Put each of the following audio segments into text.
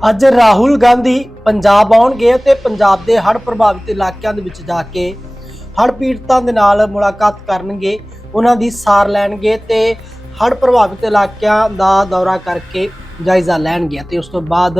ਅੱਜ ਰਾਹੁਲ ਗਾਂਧੀ ਪੰਜਾਬ ਆਉਣਗੇ ਤੇ ਪੰਜਾਬ ਦੇ ਹੜ੍ਹ ਪ੍ਰਭਾਵਿਤ ਇਲਾਕਿਆਂ ਦੇ ਵਿੱਚ ਜਾ ਕੇ ਹੜ੍ਹ ਪੀੜਤਾਂ ਦੇ ਨਾਲ ਮੁਲਾਕਾਤ ਕਰਨਗੇ, ਉਹਨਾਂ ਦੀ ਸਾਰ ਲੈਣਗੇ ਤੇ ਹੜ੍ਹ ਪ੍ਰਭਾਵਿਤ ਇਲਾਕਿਆਂ ਦਾ ਦੌਰਾ ਕਰਕੇ ਜਾਇਜ਼ਾ ਲੈਣਗੇ ਤੇ ਉਸ ਤੋਂ ਬਾਅਦ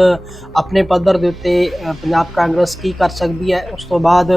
ਆਪਣੇ ਪੱਧਰ ਦੇ ਉੱਤੇ ਪੰਜਾਬ ਕਾਂਗਰਸ ਕੀ ਕਰ ਸਕਦੀ ਹੈ, ਉਸ ਤੋਂ ਬਾਅਦ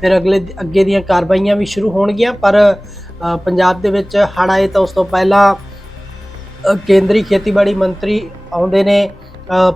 ਫਿਰ ਅਗਲੇ ਅੱਗੇ ਦੀਆਂ ਕਾਰਵਾਈਆਂ ਵੀ ਸ਼ੁਰੂ ਹੋਣਗੀਆਂ, ਪਰ ਪੰਜਾਬ ਦੇ ਵਿੱਚ ਹੜ੍ਹ ਆਏ ਤਾਂ ਉਸ ਤੋਂ ਪਹਿਲਾਂ ਕੇਂਦਰੀ ਖੇਤੀਬਾੜੀ ਮੰਤਰੀ ਆਉਂਦੇ ਨੇ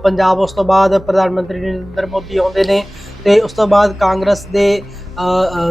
ਪੰਜਾਬ ਉਸ ਤੋਂ ਬਾਅਦ ਪ੍ਰਧਾਨ ਮੰਤਰੀ ਨਰਿੰਦਰ ਮੋਦੀ ਆਉਂਦੇ ਨੇ ਤੇ ਉਸ ਤੋਂ ਬਾਅਦ ਕਾਂਗਰਸ ਦੇ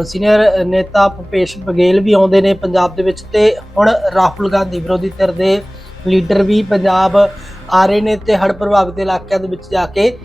ਸੀਨੀਅਰ ਨੇਤਾ ਭੁਪੇਸ਼ ਬਘੇਲ ਵੀ ਆਉਂਦੇ ਨੇ ਪੰਜਾਬ ਦੇ ਵਿੱਚ ਤੇ ਹੁਣ ਰਾਹੁਲ ਗਾਂਧੀ ਵਿਰੋਧੀ ਧਿਰ ਦੇ ਲੀਡਰ ਵੀ ਪੰਜਾਬ ਆ ਰਹੇ ਨੇ ਤੇ ਹੜ੍ਹ ਪ੍ਰਭਾਵਿਤ ਇਲਾਕਿਆਂ ਦੇ ਵਿੱਚ ਜਾ ਕੇ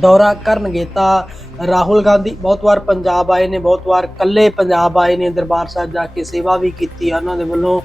ਦੌਰਾ ਕਰਨਗੇ ਤਾਂ ਰਾਹੁਲ ਗਾਂਧੀ ਬਹੁਤ ਵਾਰ ਪੰਜਾਬ ਆਏ ਨੇ, ਬਹੁਤ ਵਾਰ ਕੱਲੇ ਪੰਜਾਬ ਆਏ ਨੇ, ਦਰਬਾਰ ਸਾਹਿਬ ਜਾ ਕੇ ਸੇਵਾ ਵੀ ਕੀਤੀ ਉਹਨਾਂ ਦੇ ਵੱਲੋਂ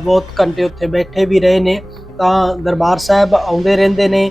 ਬਹੁਤ ਘੰਟੇ ਉੱਥੇ ਬੈਠੇ ਵੀ ਰਹੇ ਨੇ। ਤਾਂ ਦਰਬਾਰ ਸਾਹਿਬ ਆਉਂਦੇ ਰਹਿੰਦੇ ਨੇ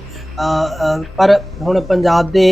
ਪਰ ਹੁਣ ਪੰਜਾਬ ਦੇ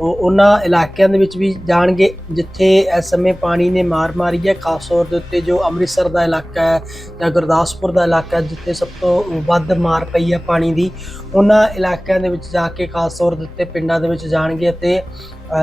ਉਹਨਾਂ ਇਲਾਕਿਆਂ ਦੇ ਵਿੱਚ ਵੀ ਜਾਣਗੇ ਜਿੱਥੇ ਇਸ ਸਮੇਂ ਪਾਣੀ ਨੇ ਮਾਰ ਮਾਰੀ ਹੈ ਖਾਸ ਤੌਰ ਦੇ ਉੱਤੇ ਜੋ ਅੰਮ੍ਰਿਤਸਰ ਦਾ ਇਲਾਕਾ ਹੈ ਜਾਂ ਗੁਰਦਾਸਪੁਰ ਦਾ ਇਲਾਕਾ ਹੈ, ਜਿੱਥੇ ਸਭ ਤੋਂ ਵੱਧ ਮਾਰ ਪਈ ਹੈ ਪਾਣੀ ਦੀ। ਉਹਨਾਂ ਇਲਾਕਿਆਂ ਦੇ ਵਿੱਚ ਜਾ ਕੇ ਖਾਸ ਤੌਰ ਦੇ ਉੱਤੇ ਪਿੰਡਾਂ ਦੇ ਵਿੱਚ ਜਾਣਗੇ ਅਤੇ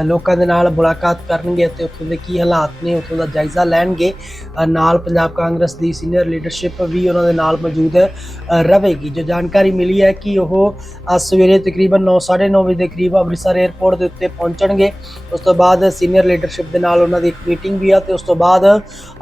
ਲੋਕਾਂ ਦੇ ਨਾਲ ਮੁਲਾਕਾਤ ਕਰਨਗੇ ਅਤੇ ਉੱਥੋਂ ਦੇ ਕੀ ਹਾਲਾਤ ਨੇ ਉੱਥੋਂ ਦਾ ਜਾਇਜ਼ਾ ਲੈਣਗੇ। ਨਾਲ ਪੰਜਾਬ ਕਾਂਗਰਸ ਦੀ ਸੀਨੀਅਰ ਲੀਡਰਸ਼ਿਪ ਵੀ ਉਹਨਾਂ ਦੇ ਨਾਲ ਮੌਜੂਦ ਰਹੇਗੀ। ਜੋ ਜਾਣਕਾਰੀ ਮਿਲੀ ਹੈ ਕਿ ਉਹ ਸਵੇਰੇ ਤਕਰੀਬਨ 9:30 ਵਜੇ ਦੇ ਕਰੀਬ ਅੰਮ੍ਰਿਤਸਰ 에ਅਰਪੋਰਟ ਦੇ ਉੱਤੇ ਪਹੁੰਚਣਗੇ। ਉਸ ਤੋਂ ਬਾਅਦ ਸੀਨੀਅਰ ਲੀਡਰਸ਼ਿਪ ਦੇ ਨਾਲ ਉਹਨਾਂ ਦੀ ਇੱਕ ਮੀਟਿੰਗ ਵੀ ਆ ਤੇ ਉਸ ਤੋਂ ਬਾਅਦ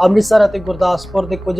ਅੰਮ੍ਰਿਤਸਰ ਅਤੇ ਗੁਰਦਾਸਪੁਰ ਦੇ ਕੁਝ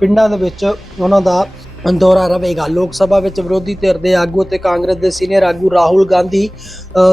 ਪਿੰਡਾਂ ਦੇ ਵਿੱਚ ਉਹਨਾਂ ਦਾ ਦੌਰਾ ਰਹੇਗਾ। ਲੋਕ ਸਭਾ ਵਿੱਚ ਵਿਰੋਧੀ ਧਿਰ ਦੇ ਆਗੂ ਅਤੇ ਕਾਂਗਰਸ ਦੇ ਸੀਨੀਅਰ ਆਗੂ ਰਾਹੁਲ ਗਾਂਧੀ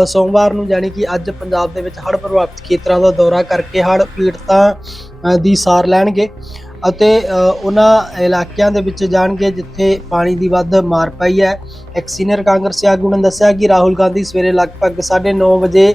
ਸੋਮਵਾਰ ਨੂੰ ਜਾਣੀ ਕਿ ਅੱਜ ਪੰਜਾਬ ਦੇ ਵਿੱਚ ਹੜ੍ਹ ਪ੍ਰਭਾਵਿਤ ਖੇਤਰਾਂ ਦਾ ਦੌਰਾ ਕਰਕੇ ਹੜ੍ਹ ਪੀੜਤਾਂ ਦੀ ਸਾਰ ਲੈਣਗੇ। ਅਤੇ ਉਹਨਾਂ ਇਲਾਕਿਆਂ ਦੇ ਵਿੱਚ ਜਾਣਗੇ ਜਿੱਥੇ ਪਾਣੀ ਦੀ ਵੱਧ ਮਾਰ ਪਈ ਹੈ। ਇੱਕ ਸੀਨੀਅਰ ਕਾਂਗਰਸੀ ਆਗੂ ਨੇ ਦੱਸਿਆ ਕਿ ਰਾਹੁਲ ਗਾਂਧੀ ਸਵੇਰੇ ਲਗਭਗ 9:30 ਵਜੇ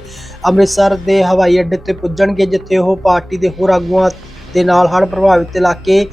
ਅੰਮ੍ਰਿਤਸਰ ਦੇ ਹਵਾਈ ਅੱਡੇ ਤੇ ਪੁੱਜਣਗੇ, ਜਿੱਥੇ ਉਹ ਪਾਰਟੀ ਦੇ ਹੋਰ ਆਗੂਆਂ ਦੇ ਨਾਲ ਹੜ੍ਹ ਪ੍ਰਭਾਵਿਤ ਇਲਾਕੇ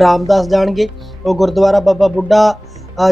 ਰਾਮਦਾਸ ਜਾਣਗੇ। ਉਹ ਗੁਰਦੁਆਰਾ ਬਾਬਾ ਬੁੱਢਾ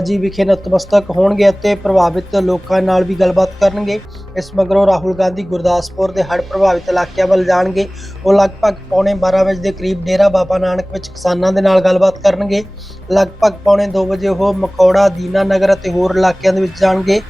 ਜੀ ਵਿਖੇ ਨਤਮਸਤਕ ਹੋਣਗੇ ਅਤੇ ਪ੍ਰਭਾਵਿਤ ਲੋਕਾਂ ਨਾਲ ਵੀ ਗੱਲਬਾਤ ਕਰਨਗੇ। ਇਸ ਮਗਰੋਂ ਰਾਹੁਲ ਗਾਂਧੀ ਗੁਰਦਾਸਪੁਰ ਦੇ ਹੜ੍ਹ ਪ੍ਰਭਾਵਿਤ ਇਲਾਕਿਆਂ ਵੱਲ ਜਾਣਗੇ। ਉਹ ਲਗਭਗ ਪੌਣੇ 12 ਵਜੇ ਦੇ ਕਰੀਬ ਡੇਰਾ ਬਾਬਾ ਨਾਨਕ ਵਿੱਚ ਕਿਸਾਨਾਂ ਦੇ ਨਾਲ ਗੱਲਬਾਤ ਕਰਨਗੇ। ਲਗਭਗ ਪੌਣੇ 2 ਵਜੇ ਉਹ ਮਕੌੜਾ, ਦੀਨਾ ਨਗਰ ਅਤੇ ਹੋਰ ਇਲਾਕਿਆਂ ਦੇ ਵਿੱਚ ਜਾਣਗੇ।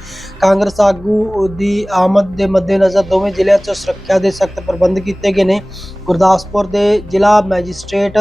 ਕਾਂਗਰਸ ਆਗੂ ਦੀ ਆਮਦ ਦੇ ਮੱਦੇਨਜ਼ਰ ਦੋਵੇਂ ਜ਼ਿਲ੍ਹਿਆਂ 'ਚ ਸੁਰੱਖਿਆ ਦੇ ਸਖਤ ਪ੍ਰਬੰਧ ਕੀਤੇ ਗਏ ਨੇ। ਗੁਰਦਾਸਪੁਰ ਦੇ ਜ਼ਿਲ੍ਹਾ ਮੈਜਿਸਟ੍ਰੇਟ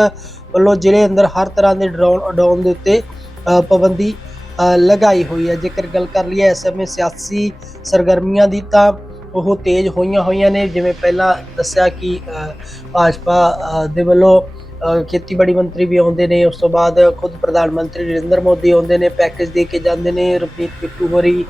ਵੱਲੋਂ ਜ਼ਿਲ੍ਹੇ ਅੰਦਰ ਹਰ ਤਰ੍ਹਾਂ ਦੇ ਡਰਾਉਣ ਉਡਾਉਣ ਦੇ ਉੱਤੇ ਪਾਬੰਦੀ ਲਗਾਈ ਹੋਈ ਹੈ। ਜੇਕਰ ਗੱਲ ਕਰ ਲਈਏ ਇਸ ਸਮੇਂ ਸਿਆਸੀ ਸਰਗਰਮੀਆਂ ਦੀ ਤਾਂ ਉਹ ਤੇਜ਼ ਹੋਈਆਂ ਹੋਈਆਂ ਨੇ। ਜਿਵੇਂ ਪਹਿਲਾਂ ਦੱਸਿਆ ਕਿ ਭਾਜਪਾ ਦੇ ਵੱਲੋਂ ਖੇਤੀਬਾੜੀ ਮੰਤਰੀ ਵੀ ਆਉਂਦੇ ਨੇ। ਉਸ ਤੋਂ ਬਾਅਦ ਖੁਦ ਪ੍ਰਧਾਨ ਮੰਤਰੀ ਨਰਿੰਦਰ ਮੋਦੀ ਆਉਂਦੇ ਨੇ। ਪੈਕੇਜ ਦੇ ਕੇ ਜਾਂਦੇ ਨੇ। ਰਵਨੀਤ ਬਿੱਟੂ ਹੋਰੀ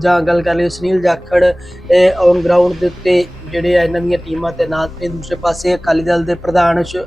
ਜਾਂ ਗੱਲ ਕਰ ਲਈਏ ਸੁਨੀਲ ਜਾਖੜ, ਇਹ ਔਨ ਗਰਾਊਂਡ ਦੇ ਉੱਤੇ ਜਿਹੜੇ ਆ ਨਵੀਆਂ ਟੀਮਾਂ ਤੈਨਾਤ ਨੇ ਦੂਸਰੇ ਪਾਸੇ ਅਕਾਲੀ ਦਲ ਦੇ ਪ੍ਰਧਾਨ ਸ਼-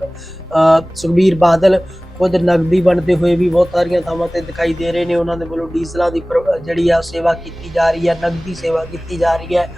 ਸੁਖਬੀਰ ਬਾਦਲ ਖੁਦ ਨਗਦੀ ਬਣਦੇ ਹੋਏ ਵੀ ਬਹੁਤ ਸਾਰੀਆਂ ਥਾਵਾਂ ਤੇ ਦਿਖਾਈ ਦੇ ਰਹੇ ਨੇ। ਉਹਨਾਂ ਦੇ ਵੱਲੋਂ ਡੀਜ਼ਲਾਂ ਦੀ ਪ੍ਰ- ਜਿਹੜੀ ਆ ਸੇਵਾ ਕੀਤੀ ਜਾ ਰਹੀ ਹੈ, ਨਗਦੀ ਸੇਵਾ ਕੀਤੀ ਜਾ ਰਹੀ ਹੈ।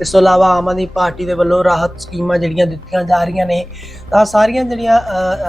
ਇਸ ਤੋਂ ਇਲਾਵਾ ਆਮ ਆਦਮੀ ਪਾਰਟੀ ਦੇ ਵੱਲੋਂ ਰਾਹਤ ਸਕੀਮਾਂ ਜਿਹੜੀਆਂ ਦਿੱਤੀਆਂ ਜਾ ਰਹੀਆਂ ਨੇ, ਤਾਂ ਸਾਰੀਆਂ ਜਿਹੜੀਆਂ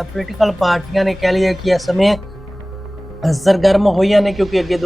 ਪੋਲੀਟੀਕਲ ਪਾਰਟੀਆਂ ਨੇ ਕਹਿ ਲਈਏ ਕਿ ਇਸ ਸਮੇਂ ਸਰਗਰਮ ਹੋਈਆਂ ਨੇ ਕਿਉਂਕਿ ਅੱਗੇ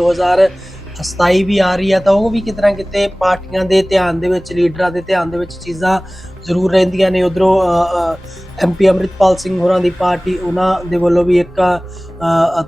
2027 ਵੀ ਆ ਰਹੀ ਹੈ ਤਾਂ ਉਹ ਵੀ ਕਿਤਨਾ ਕਿਤੇ ਪਾਰਟੀਆਂ ਦੇ ਧਿਆਨ ਦੇ ਵਿੱਚ, ਲੀਡਰਾਂ ਦੇ ਧਿਆਨ ਦੇ ਵਿੱਚ ਚੀਜ਼ਾਂ ਜ਼ਰੂਰ ਰਹਿੰਦੀਆਂ ਨੇ। ਉਧਰੋਂ ਐਮਪੀ ਅੰਮ੍ਰਿਤਪਾਲ ਸਿੰਘ ਹੋਰਾਂ ਦੀ ਪਾਰਟੀ, ਉਹਨਾਂ ਦੇ ਵੱਲੋਂ ਵੀ ਇੱਕ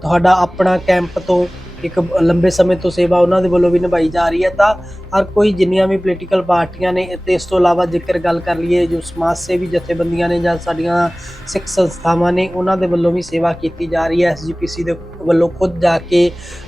ਤੁਹਾਡਾ ਆਪਣਾ ਕੈਂਪ ਤੋਂ ਇੱਕ ਲੰਬੇ ਸਮੇਂ ਤੋਂ ਸੇਵਾ ਉਹਨਾਂ ਦੇ ਵੱਲੋਂ ਵੀ ਨਿਭਾਈ ਜਾ ਰਹੀ ਹੈ, ਤਾਂ ਹਰ ਕੋਈ ਜਿੰਨੀਆਂ ਵੀ ਪੋਲੀਟੀਕਲ ਪਾਰਟੀਆਂ ਨੇ, ਤੇ ਇਸ ਤੋਂ ਇਲਾਵਾ ਜੇਕਰ ਗੱਲ ਕਰ ਲਈਏ ਜੋ ਸਮਾਜ ਸੇਵੀ ਜਥੇਬੰਦੀਆਂ ਨੇ ਜਾਂ ਸਾਡੀਆਂ ਸਿੱਖ ਸੰਸਥਾਵਾਂ ਨੇ, ਉਹਨਾਂ ਦੇ ਵੱਲੋਂ ਵੀ ਸੇਵਾ ਕੀਤੀ ਜਾ ਰਹੀ ਹੈ। ਐਸਜੀਪੀਸੀ ਦੇ ਵੱਲੋਂ ਖੁਦ ਜਾ ਕੇ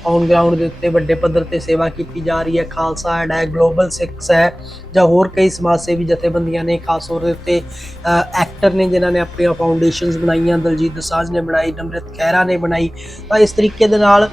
ਔਨ ਗਰਾਊਂਡ ਦੇ ਉੱਤੇ ਵੱਡੇ ਪੱਧਰ ਤੇ ਸੇਵਾ ਕੀਤੀ ਜਾ ਰਹੀ ਹੈ। ਖਾਲਸਾ ਐਡ ਹੈ, ਗਲੋਬਲ ਸਿੱਖਸ ਹੈ, ਜਾਂ ਹੋਰ ਕਈ ਸਮਾਜ ਸੇਵੀ ਜਥੇਬੰਦੀਆਂ ਨੇ, ਖਾਸ ਤੌਰ ਦੇ ਉੱਤੇ ਐਕਟਰ ਨੇ ਜਿਨ੍ਹਾਂ ਨੇ ਆਪਣੀਆਂ ਫਾਊਂਡੇਸ਼ਨਸ ਬਣਾਈਆਂ, ਦਲਜੀਤ ਦਸਾਂਝ ਨੇ ਬਣਾਈ, ਨਮਰਿਤ ਖਹਿਰਾ ਨੇ ਬਣਾਈ। ਤਾਂ ਇਸ ਤਰੀਕੇ ਦੇ ਨਾਲ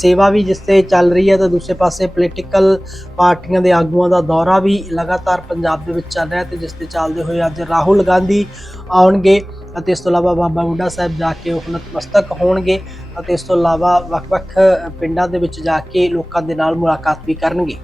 ਸੇਵਾ ਵੀ ਜਿਸ ਤੇ ਚੱਲ ਰਹੀ ਹੈ ਤਾਂ ਦੂਸਰੇ ਪਾਸੇ ਪੋਲੀਟੀਕਲ ਪਾਰਟੀਆਂ ਦੇ ਆਗੂਆਂ ਦਾ ਦੌਰਾ ਵੀ ਲਗਾਤਾਰ ਪੰਜਾਬ ਦੇ ਵਿੱਚ ਚੱਲ ਰਿਹਾ ਤੇ ਜਿਸ ਤੇ ਚੱਲਦੇ ਹੋਏ ਅੱਜ ਰਾਹੁਲ ਗਾਂਧੀ ਆਉਣਗੇ ਅਤੇ ਇਸ ਤੋਂ ਇਲਾਵਾ ਬਾਬਾ ਬੁੱਢਾ ਸਾਹਿਬ ਜਾ ਕੇ ਉਹ ਨਤਮਸਤਕ ਹੋਣਗੇ ਅਤੇ ਇਸ ਤੋਂ ਇਲਾਵਾ ਵੱਖ-ਵੱਖ ਪਿੰਡਾਂ ਦੇ ਵਿੱਚ ਜਾ ਕੇ ਲੋਕਾਂ ਦੇ ਨਾਲ ਮੁਲਾਕਾਤ ਵੀ ਕਰਨਗੇ।